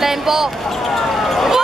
电波。